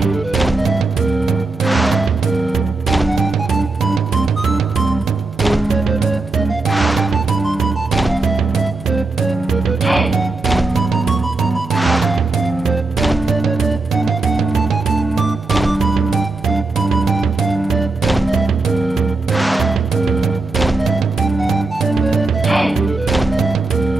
head.